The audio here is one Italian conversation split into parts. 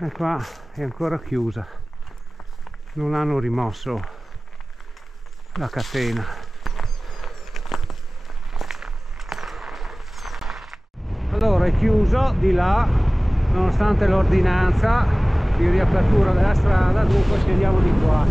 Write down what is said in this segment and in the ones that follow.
e qua è ancora chiusa. Non hanno rimosso la catena. Allora è chiuso di là nonostante l'ordinanza di riapertura della strada dunque scendiamo di qua.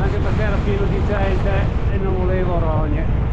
Anche perché era pieno di gente e non volevo rogne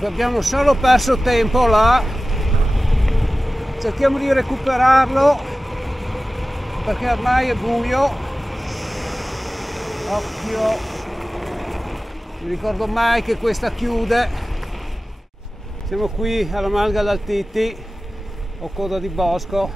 Dunque abbiamo solo perso tempo là, cerchiamo di recuperarlo perché ormai è buio. Occhio, mi ricordo mai che questa chiude. Siamo qui alla Malga d'Altiti o Coda di Bosco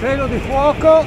cielo di fuoco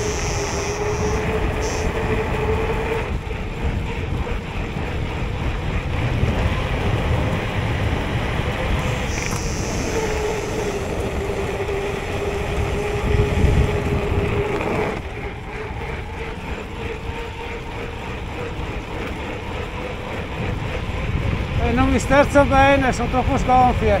e non mi sterzo bene, sono troppo sgonfie.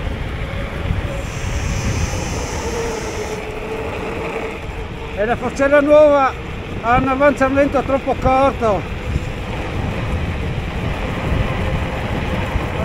E la forcella nuova ha un avanzamento troppo corto.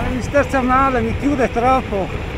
E mi sterza male, mi chiude troppo.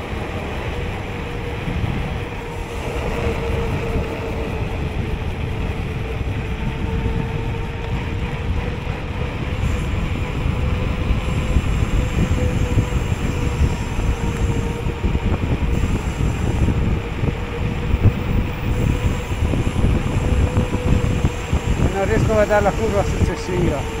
Riesco a curva successiva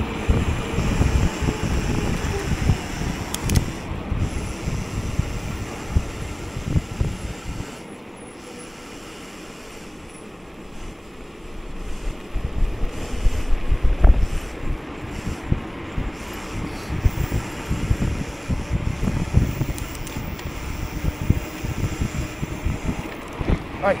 All right.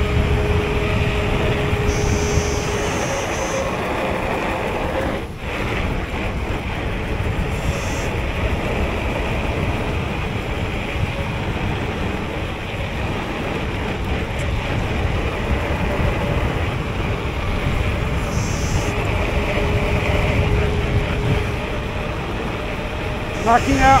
Macchina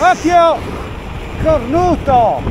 occhio cornuto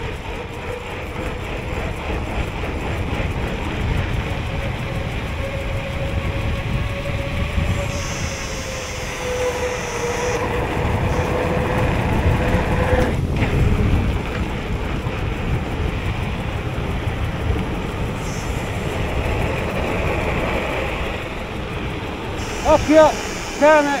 Occhio, cane!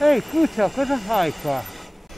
Ehi, Cuccia, cosa fai qua?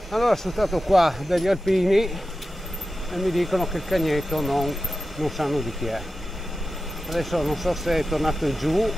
Allora sono stato qua dagli alpini e mi dicono che il cagnetto non, non sanno di chi è. Adesso non so se è tornato giù